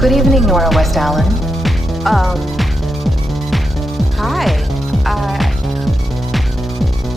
Good evening, Nora West Allen. Um. Hi. I.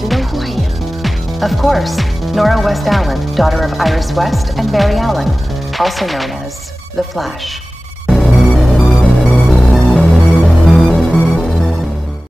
You know who I am? Of course, Nora West Allen, daughter of Iris West and Barry Allen, also known as The Flash.